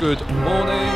Good morning.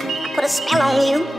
I put a spell on you.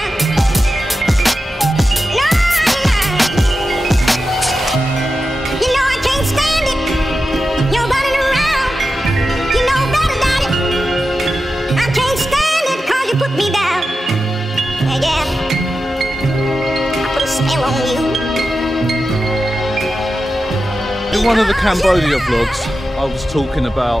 Cambodia vlogs, I was talking about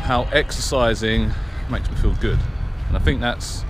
how exercising makes me feel good. And I think that's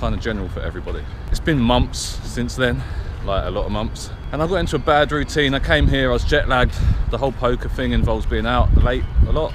kind of general for everybody. It's been months since then, like a lot of months. And I got into a bad routine. I came here, I was jet lagged. The whole poker thing involves being out late a lot.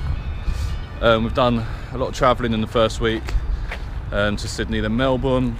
Um, we've done a lot of travelling in the first week um, to Sydney, then Melbourne.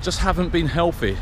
Just haven't been healthy.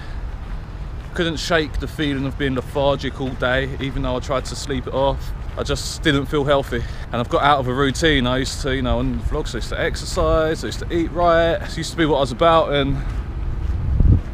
Couldn't shake the feeling of being lethargic all day, even though I tried to sleep it off. I just didn't feel healthy. And I've got out of a routine. I used to, you know, on vlogs, I used to exercise, I used to eat right. It used to be what I was about, and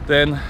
then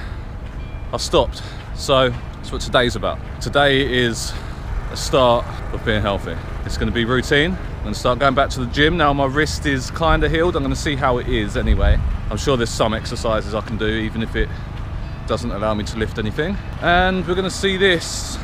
I stopped. So that's what today's about. Today is a start of being healthy. It's going to be routine. I'm going to start going back to the gym. Now my wrist is kind of healed. I'm going to see how it is anyway. I'm sure there's some exercises I can do, even if it doesn't allow me to lift anything. And we're going to see this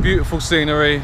beautiful scenery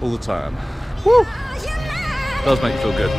all the time. Woo! Does make you feel good.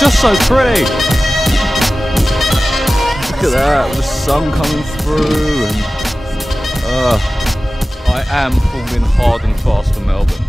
Just so pretty. Look at that, the sun coming through and uh, I am falling hard and fast for Melbourne.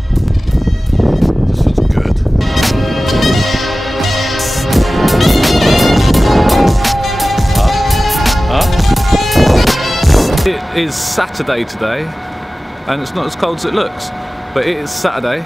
This feels good. Huh? Huh? It is Saturday today and it's not as cold as it looks, but it is Saturday,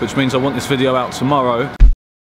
which means I want this video out tomorrow.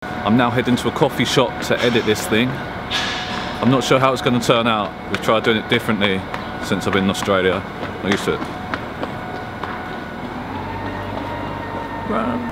I'm now heading to a coffee shop to edit this thing. I'm not sure how it's going to turn out. We've tried doing it differently since I've been in Australia. I'm used to.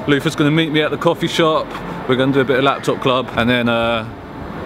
Luther's going to meet me at the coffee shop. We're going to do a bit of laptop club and then, uh,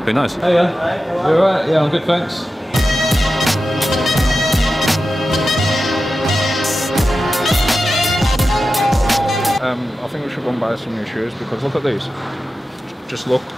be nice. Hey, yeah. You alright? Yeah, I'm good, thanks. Um, I think we should go and buy some new shoes because look at these. Just look.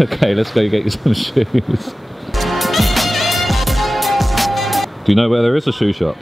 Okay, let's go get you some shoes. Do you know where there is a shoe shop?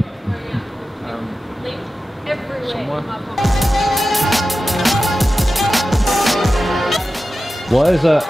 Why is that?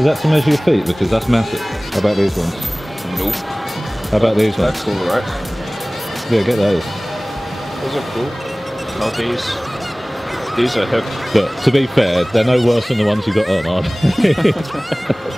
Is that to measure your feet? Because that's massive. How about these ones? Nope. How about these ones? That's cool, right? Yeah, get those. Those are cool. No, these. These are hip. But to be fair, they're no worse than the ones you got on, are they?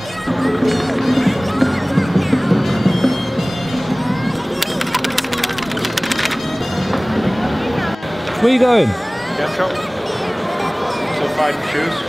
Where are you going? Get shop. So find shoes.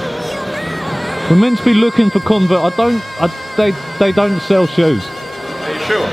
We're meant to be looking for Converse. I don't. I, they they don't sell shoes. Are you sure?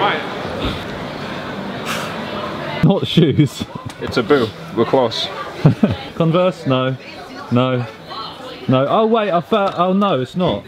Right. Not shoes. It's a boo. We're close. Converse? No. No. No. Oh wait, I found. Oh no, it's not.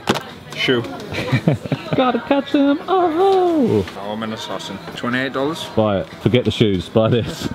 Shoe. Gotta catch them. Oh. Oh, I'm an assassin. Twenty-eight dollars. Buy it. Forget the shoes. Buy this.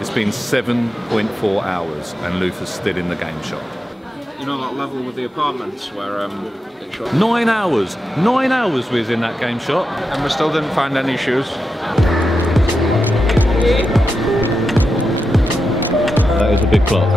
it's been 7.4 hours and Luther's still in the game shop. You know that level with the apartments where um, it showed- Nine hours. Nine hours we was in that game shop. and we still didn't find any shoes. That is a big clock.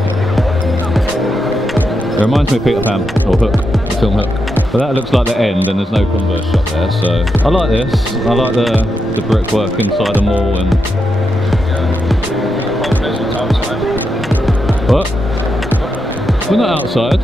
It reminds me of Peter Pan, or Hook, film Hook. But that looks like the end and there's no Converse shop there, so I like this. I like the, the brickwork inside the mall and... We're not outside.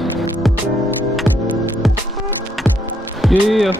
Yeah, yeah, yeah.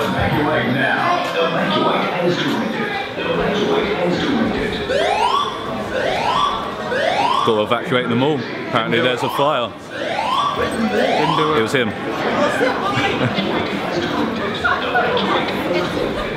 Evacuate now. Evacuate as directed. Evacuate as directed. Got to evacuate the mall. Apparently there's a fire. It. was him.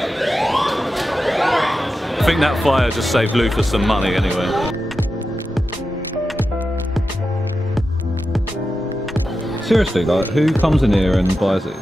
I think that fire just saved Luther some money anyway. Seriously, like, who comes in here and buys these?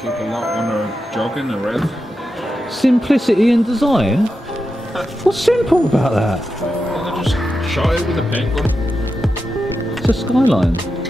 People not want to jog in a rev. Simplicity in design? What's simple about that? They just shot it with a paint gun. It's a skyline.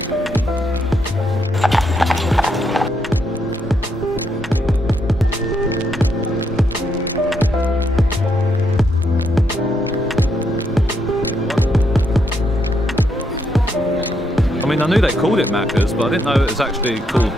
Mean, I knew they called it Macca's, but I didn't know it was actually called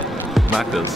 Macca's.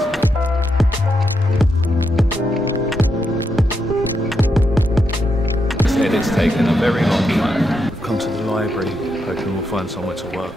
This edit's taken a very long time. We've come to the library, hoping we'll find somewhere to work.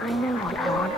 I know what I want.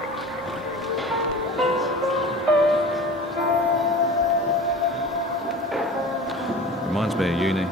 Reminds me of uni.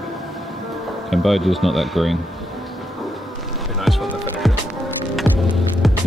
Cambodia's not that green.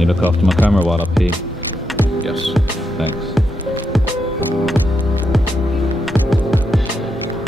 You look after my camera while I pee. Yes. Thanks.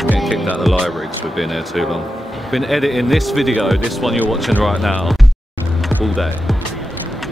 Getting kicked out of the library because we've been here too long. Been editing this video, this one you're watching right now, all day.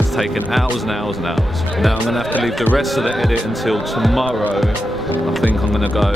It's taken hours and hours and hours. Now I'm gonna have to leave the rest of the edit until tomorrow. I think I'm gonna go.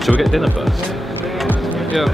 Shall we get dinner first? Yeah.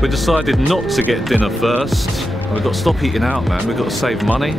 We decided not to get dinner first. We've got to stop eating out, man. We've got to save money.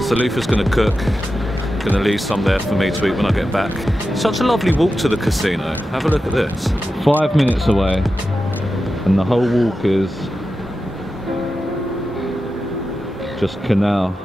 So Luther's going to cook. Going to leave some there for me to eat when I get back. Such a lovely walk to the casino. Have a look at this. Five minutes away, and the whole walk is just canal.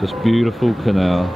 Just beautiful canal.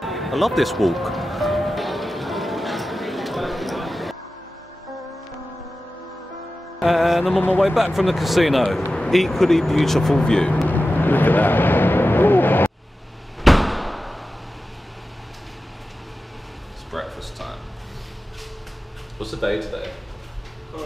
I love this walk. Uh, and I'm on my way back from the casino. Equally beautiful view. Look at that. It's breakfast time. What's the day today? It's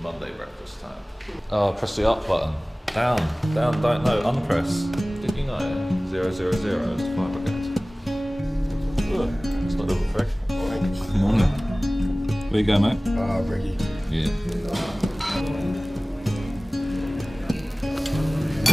Monday breakfast time. Oh, press the up button. Down, down, don't know, unpress. Did you know? Zero, zero, zero is the fire brigade. Ugh, it's not double fresh. Morning. Where you go, mate? Ah, Briggy. Yeah.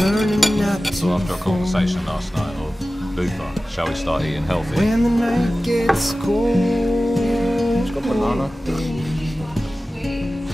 So after a conversation last night of Luther, shall we start eating healthy? When the night gets cold. It's got banana.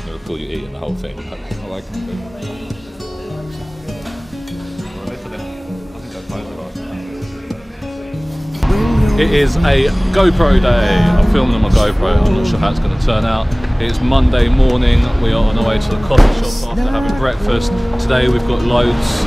It'll call you eating the whole thing. I like it. It is a GoPro day. I'm filming on my GoPro. I'm not sure how it's going to turn out. It's Monday morning. We are on our way to the coffee shop after having breakfast. Today we've got loads,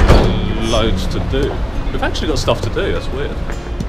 loads to do. We've actually got stuff to do. That's weird.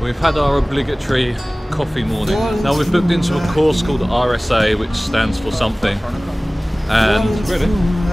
We've had our obligatory coffee morning. Now we've booked into a course called RSA, which stands for something, and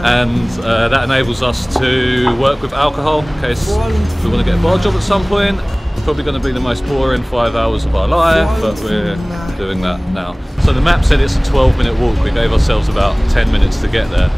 and uh, that enables us to work with alcohol in case we want to get a bar job at some point. It's probably going to be the most boring five hours of our life, but we're doing that now. So the map said it's a 12 minute walk. We gave ourselves about 10 minutes to get there,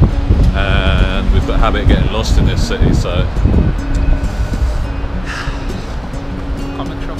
and we've got a habit of getting lost in this city. So Comic shop.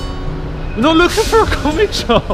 we're not looking for a comic shop.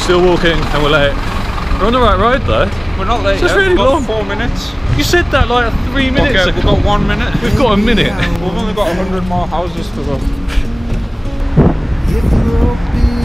Still walking, and we're late. We're on the right road though. We're not late It's really got long. four minutes. You said that like three minutes Okay, ago. we've got one minute. We've got a minute. We've only got a hundred more houses to go.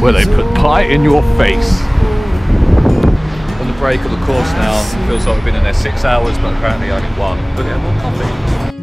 Where they put pie in your face. On the break of the course now. Feels like we've been in there six hours, but apparently only one. We're getting more coffee.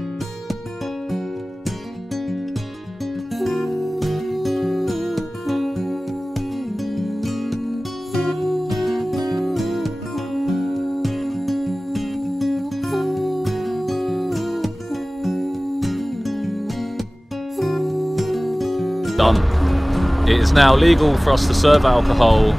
Is now legal for us to serve alcohol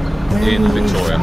in Victoria.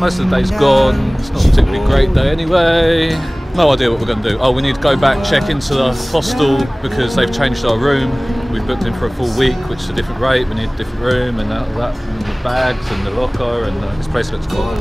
Most of the day's gone. It's not a particularly great day anyway. No idea what we're going to do. Oh, we need to go back, check into the hostel because they've changed our room. We've booked in for a full week, which is a different rate. We need a different room and that, that and the bags and the locker and uh, this place looks cool.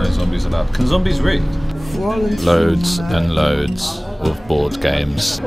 No zombies allowed. Can zombies read? Loads and loads of board games.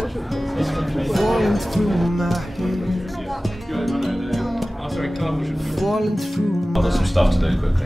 Falling through I've got some stuff to do quickly.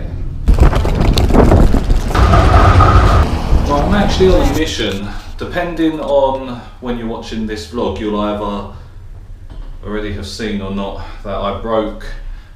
Well, I'm actually on a mission. Depending on when you're watching this vlog, you'll either already have seen or not that I broke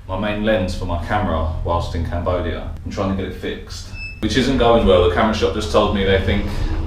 my main lens for my camera whilst in Cambodia. I'm trying to get it fixed, which isn't going well. The camera shop just told me they think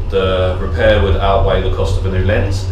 the repair would outweigh the cost of a new lens.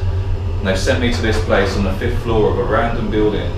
And they've sent me to this place on the fifth floor of a random building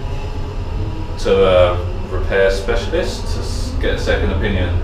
to a repair specialist to get a second opinion.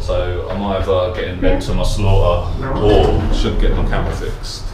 So I'm either getting led to my slaughter or should get my camera fixed.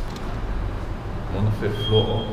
I'm on the fifth floor.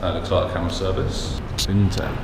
That looks like a camera service. Fintech.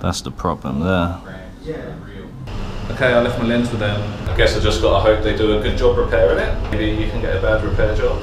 That's the problem there. Okay, I left my lens with them. I guess I just gotta hope they do a good job repairing it. Maybe you can get a bad repair job.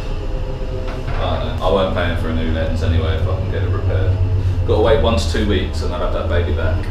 I. I won't pay him for a new lens anyway if I can get it repaired. Got to wait one to two weeks and I'll have that baby back.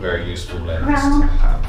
Very useful lens have.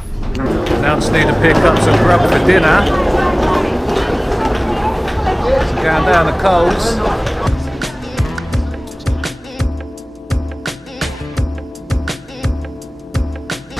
Now just need to pick up some grub for dinner. Going down the Coles.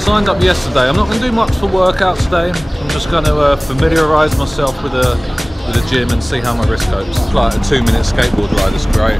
Signed up yesterday. I'm not going to do much for workout today. I'm just going to uh, familiarise myself with the with the gym and see how my wrist copes. It's like a two minute skateboard ride. It's great.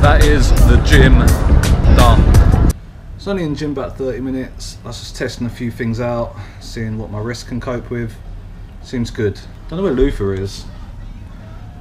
That is the gym done. It's only in gym about 30 minutes. I was just testing a few things out, seeing what my wrist can cope with. Seems good. Don't know where Luther is.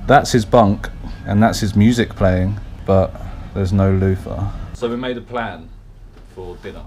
That's his bunk, and that's his music playing, but there's no Luther. So we made a plan for dinner.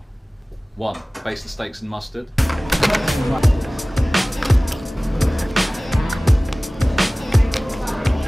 One, the steaks and mustard.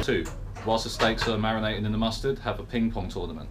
Two, whilst the steaks are marinating in the mustard, have a ping pong tournament.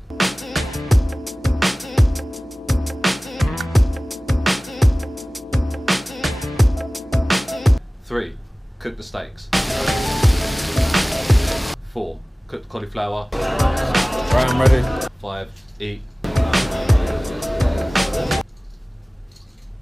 Three, cook the steaks. Four, cook the cauliflower. Right, I'm ready. Five, eat.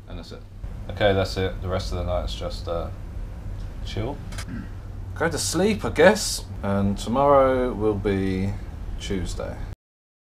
And that's it. Okay, that's it. The rest of the night is just uh, chill. Go to sleep, I guess. And tomorrow will be Tuesday.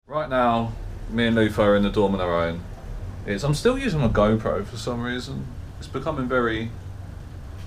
Right now, me and Luther are in the dorm on our own. It's, I'm still using my GoPro for some reason. It's becoming very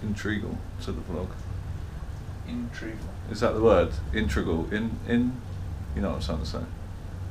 integral to the vlog. Intrigue. Is that the word? Integral. In in. You know what I'm trying to say.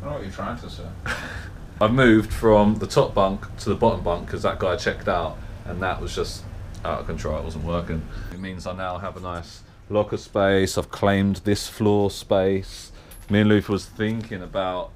I know what you're trying to say. I've moved from the top bunk to the bottom bunk because that guy checked out, and that was just out of control. It wasn't working. It means I now have a nice locker space. I've claimed this floor space. Me and Luther was thinking about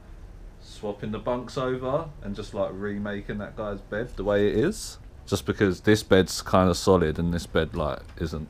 swapping the bunks over and just like remaking that guy's bed the way it is. Just because this bed's kind of solid and this bed like isn't.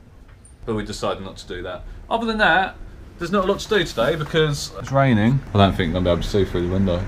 But we decided not to do that. Other than that, there's not a lot to do today because it's raining. I don't think I'm gonna be able to see through the window.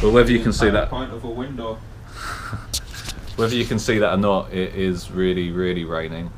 But whether you can see that, Point of a window. whether you can see that or not, it is really, really raining,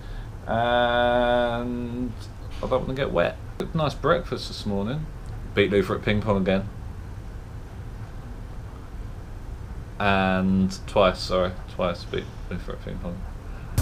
and I don't want to get wet. Nice breakfast this morning. Beat Luther at ping pong again, and twice. Sorry, twice beat Luther at ping pong.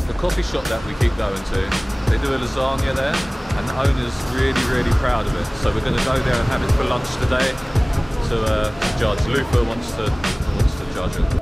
The coffee shop that we keep going to, they do a lasagna there, and the owner's really, really proud of it. So we're going to go there and have it for lunch today to uh, judge. Luther wants to wants to judge it.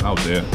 Oh dear!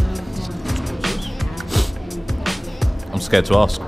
I'm scared to ask.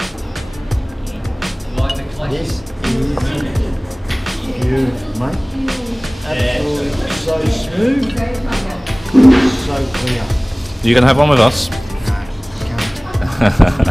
You, mate. Absolutely so smooth, so clear. You gonna have one with us?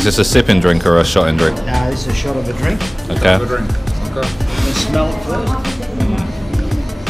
Is this a sipping drink or a shotting drink? Nah, this is a shot of a drink. Okay. The drink. Okay. Let's smell it first.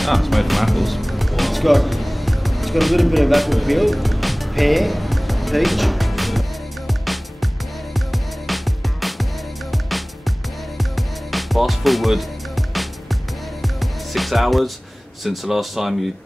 Ah, it's made from apples. It's got it's got a little bit of apple peel, pear, peach. Fast forward six hours since the last time you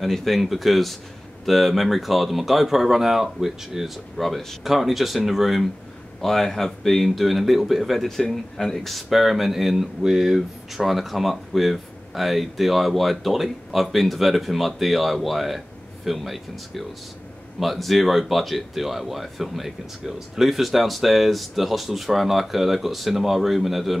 anything because the memory card on my GoPro run out, which is rubbish. Currently just in the room, I have been doing a little bit of editing and experimenting with trying to come up with a DIY dolly. I've been developing my DIY filmmaking skills. My zero budget DIY filmmaking skills. Luther's downstairs, the hostel's throwing like a, they've got a cinema room and they're doing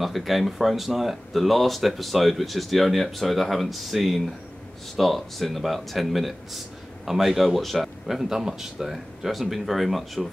like a Game of Thrones night. The last episode, which is the only episode I haven't seen, starts in about 10 minutes. I may go watch that. We haven't done much today. There hasn't been very much of.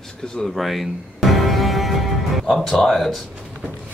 It's because of the rain. I'm tired.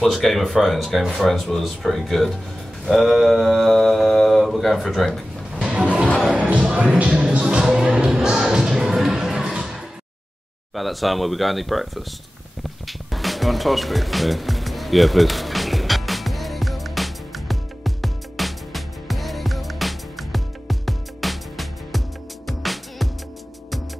Watch Game of Thrones. Game of Thrones was pretty good. Uh, we're going for a drink. About that time where we're going to eat breakfast. You want toast, Pete? Yeah, yeah please.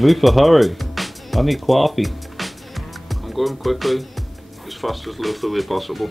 Luther, hurry. I need coffee. I'm going quickly, as fast as literally possible.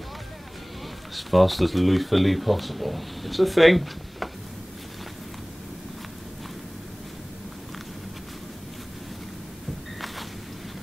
As fast as Lutherly possible. It's a thing.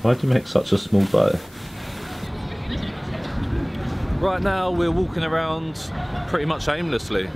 Why'd you make such a small bow? Right now we're walking around pretty much aimlessly.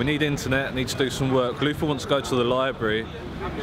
We need internet, need to do some work. Luther wants to go to the library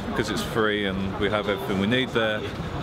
because it's free and we have everything we need there.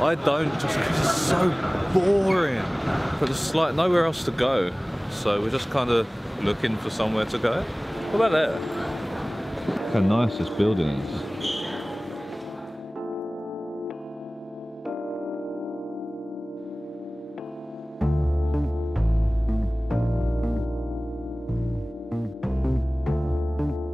I don't just it's so boring. But there's like nowhere else to go. So we're just kind of looking for somewhere to go. What about there? How nice this building is.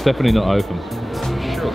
It's definitely not open. Sure.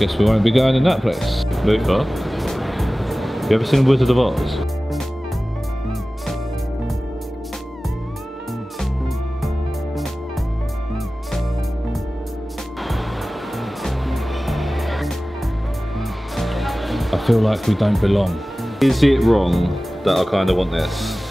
Guess we won't be going in that place. Luther, you ever seen Wizard of Oz? I feel like we don't belong. Is it wrong that I kind of want this?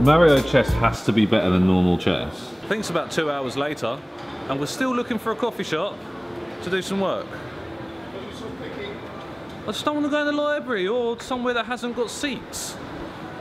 Mario chess has to be better than normal chess. I think it's about two hours later, and we're still looking for a coffee shop to do some work. I just don't want to go in the library or somewhere that hasn't got seats.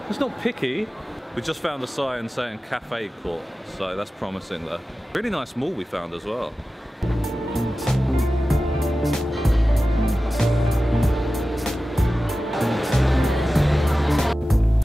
It's not picky. We just found a sign saying Cafe Court, so that's promising there. Really nice mall we found as well.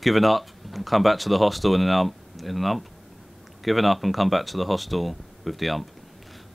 Given up and come back to the hostel in an ump. In an ump? Given up and come back to the hostel with the ump.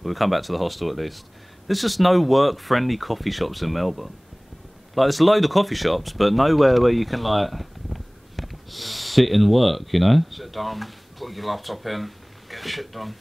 We'll come back to the hostel at least. There's just no work-friendly coffee shops in Melbourne. Like, there's a load of coffee shops, but nowhere where you can like sit and work. You know, Sit down, plug your laptop in, get shit done.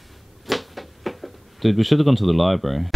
dude. We should have gone to the library.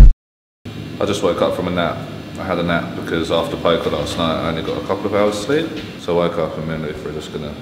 I just woke up from a nap. I had a nap because after poker last night, I only got a couple of hours sleep. So I woke up and me and Luther were just gonna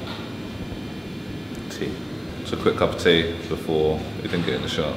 tea. Just a quick cup of tea before we didn't get in the shot.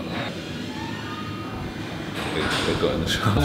We got in the shot.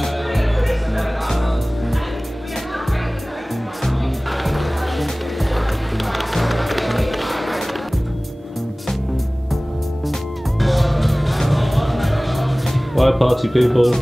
Bye, party people.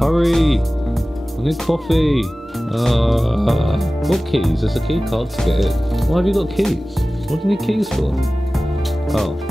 Hurry! I need coffee. Uh, what keys? There's a key card to get it. Why have you got keys? What do you need keys for? Oh.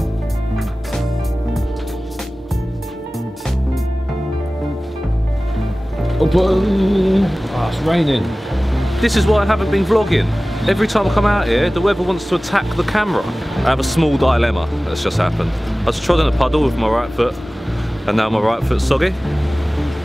Open! Ah, it's raining. This is why I haven't been vlogging. Every time I come out here, the weather wants to attack the camera. I have a small dilemma that's just happened. I was trod in a puddle with my right foot, and now my right foot's soggy.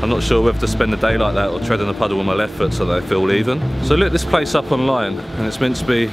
I'm not sure whether to spend the day like that or tread in a puddle with my left foot so I feel even. So I looked this place up online, and it's meant to be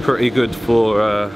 pretty good for uh,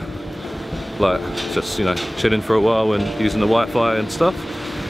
like just you know chilling for a while and using the Wi-Fi and stuff,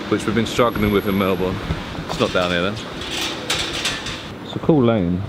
which we've been struggling with in Melbourne. It's not down here then. It's a cool lane.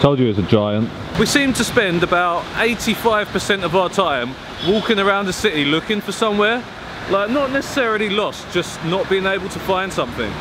Told you it was a giant. We seem to spend about 85% of our time walking around the city looking for somewhere. Like, not necessarily lost, just not being able to find something.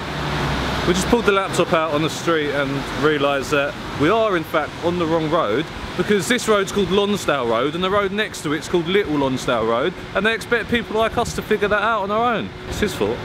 We just pulled the laptop out on the street and realised that we are in fact on the wrong road because this road's called Lonsdale Road and the road next to it's called Little Lonsdale Road and they expect people like us to figure that out on our own. It's his fault.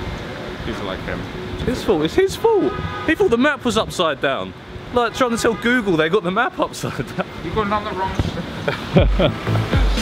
People like him. It's his fault. It's his fault. He thought the map was upside down. Like trying to tell Google they got the map upside down. Going down the wrong.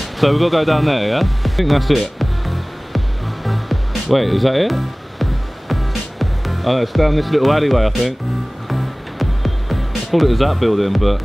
So we've got to go down there, yeah? I think that's it. Wait, is that it? Oh, it's down this little alleyway, I think. I thought it was that building, but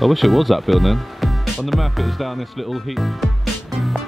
I wish it was that building. On the map, it was down this little heap.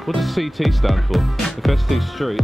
What does CT stand for? If ST Street.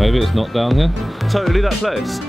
Maybe it's not down here. Totally that place.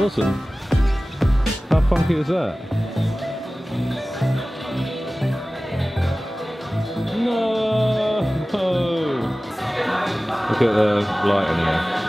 Awesome. How funky is that? No! Look at the light anyway.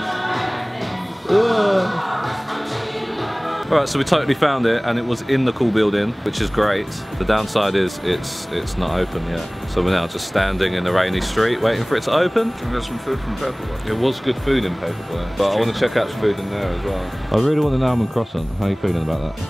Alright, so we totally found it and it was in the cool building, which is great. The downside is it's it's not open yet. So we're now just standing in the rainy street waiting for it to open. Can get some food from Paperboy? It was good food in Paperboy, but I want to check out some food in there as well. I really want an almond croissant. How are you feeling about that?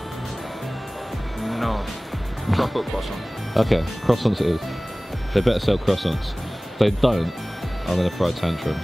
No. Chocolate croissant. Okay, croissants it is. They better sell croissants. If they don't, I'm gonna throw a tantrum.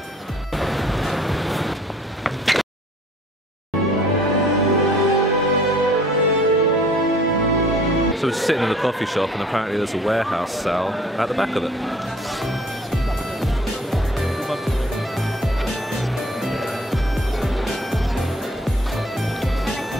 So we're sitting in a coffee shop and apparently there's a warehouse sale at the back of it.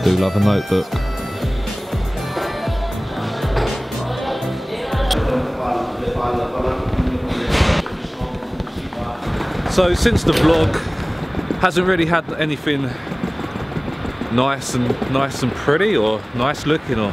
Do love a notebook. So since the vlog hasn't really had anything nice and nice and pretty or nice looking or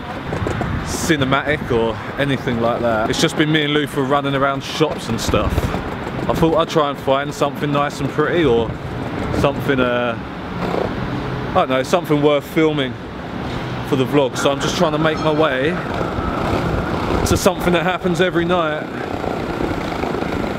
cinematic or anything like that. It's just been me and Luther running around shops and stuff. I thought I'd try and find something nice and pretty or something uh I don't know, something worth filming for the vlog. So I'm just trying to make my way to something that happens every night.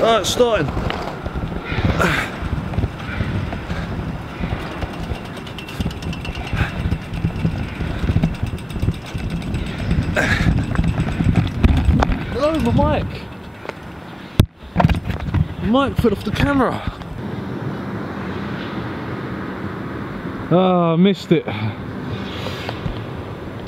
Oh, it's starting. No, my mic. My mic fell off the camera. Oh, I missed it.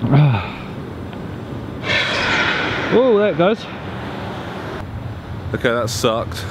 Ah. Oh, there it goes. Okay, that sucked.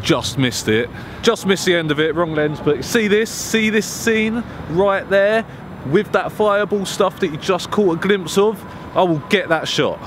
Just missed it. Just missed the end of it, wrong lens, but see this? See this scene right there? With that fireball stuff that you just caught a glimpse of? I will get that shot.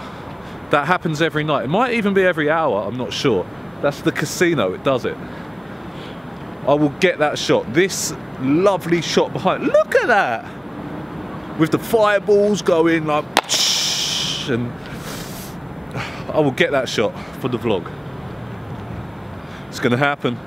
That happens every night. It might even be every hour, I'm not sure. That's the casino, it does it. I will get that shot. This lovely shot behind. Look at that! With the fireballs going like, and I will get that shot for the vlog. It's gonna happen.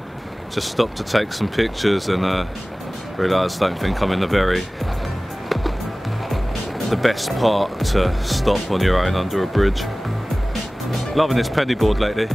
Just stopped to take some pictures and uh, realised I don't think I'm in the very the best part to stop on your own under a bridge. Loving this penny board lately.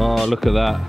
Oh, look at that.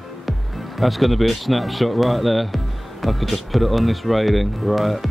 That's going to be a snapshot right there. I could just put it on this railing, right.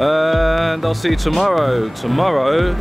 And I'll see you tomorrow. Tomorrow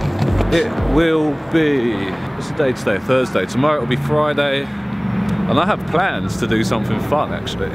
it will be, what's the day today? Thursday. Tomorrow it'll be Friday. And I have plans to do something fun actually.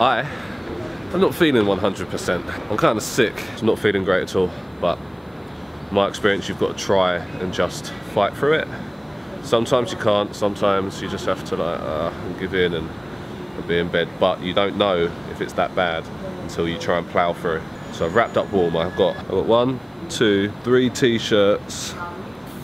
I am not feeling 100%. I'm kind of sick. I'm not feeling great at all. But my experience, you've got to try and just fight through it. Sometimes you can't. Sometimes you just have to like uh, give in and, and be in bed. But you don't know if it's that bad until you try and plow through. So I've wrapped up warm. I've got I've got one, two, three t-shirts,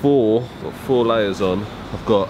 four, got four layers on. I've got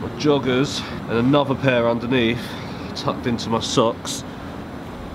my joggers and another pair underneath, tucked into my socks.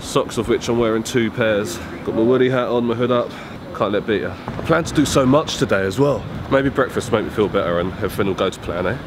Socks of which I'm wearing two pairs. Got my woolly hat on, my hood up. Can't let beat you. I plan to do so much today as well. Maybe breakfast make me feel better and everything will go to plan, eh?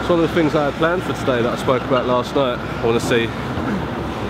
It's one of the things I had planned for today that I spoke about last night. I want to see,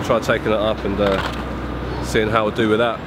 try taking it up and uh, seeing how I do with that.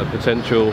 A potential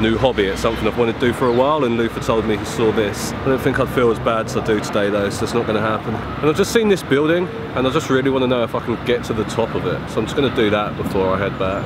new hobby. It's something I've wanted to do for a while and Luther told me he saw this. I don't think I'd feel as bad as I do today though, so it's not going to happen. And I've just seen this building and I just really want to know if I can get to the top of it. So I'm just going to do that before I head back.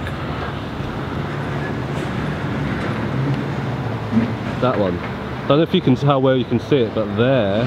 That one. I don't know if you can how well you can see it, but there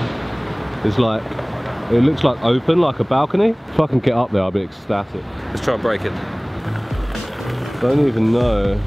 is like, it looks like open, like a balcony. If I can get up there, I'll be ecstatic. Let's try and break it. Don't even know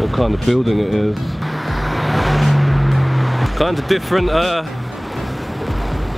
what kind of building it is. Kind of different uh,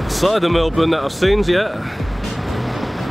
side of Melbourne that I've seen yet.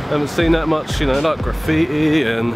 Haven't seen that much, you know, like graffiti and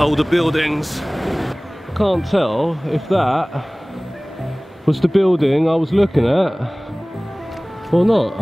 older buildings. I can't tell if that was the building I was looking at or not.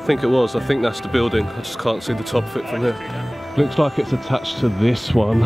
I think it was, I think that's the building. I just can't see the top of it from here. Looks like it's attached to this one.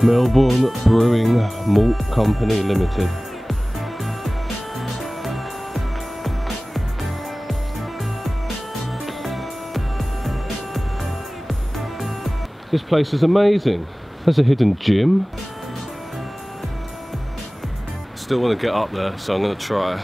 Melbourne Brewing Malt Company Limited. This place is amazing. There's a hidden gym. Still want to get up there, so I'm going to try.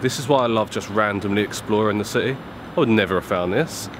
This is why I love just randomly exploring the city. I would never have found this.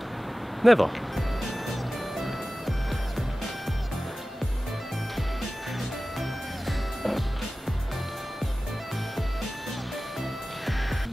Never.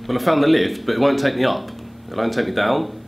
Well, I found the lift, but it won't take me up. It'll only take me down.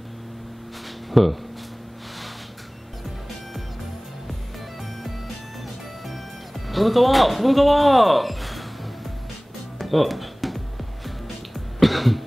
Huh. I wanna go up, I wanna go up! Up.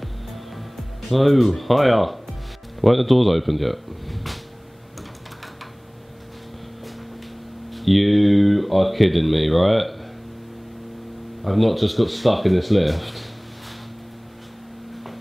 oh, higher. Why aren't the doors opened yet? You are kidding me, right? I've not just got stuck in this lift.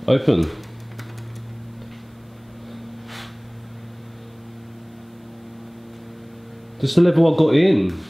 Open. This is the level I got in.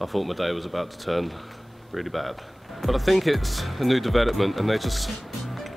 I thought my day was about to turn really bad. But I think it's a new development and they just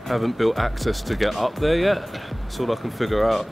haven't built access to get up there yet. That's all I can figure out.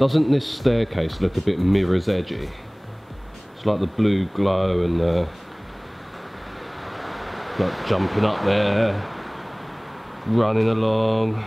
Doesn't this staircase look a bit mirror's edgy? It's like the blue glow and uh, like jumping up there, running along.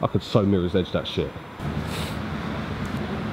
I could so mirror's edge that shit.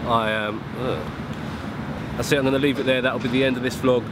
I am. Um, it, I'm going to leave it there. That'll be the end of this vlog.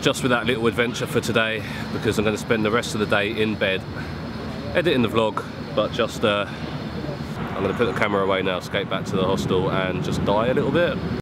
Just with that little adventure for today because I'm going to spend the rest of the day in bed editing the vlog, but just uh, I'm going to put the camera away now, skate back to the hostel and just die a little bit.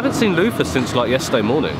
I haven't seen Luther since like yesterday morning.